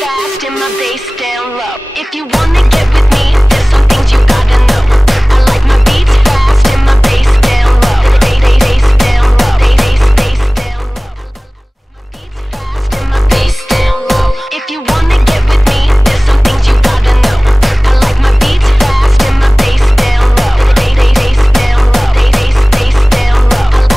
fast and my bass down low. If you wanna get with me, there's some things you gotta know.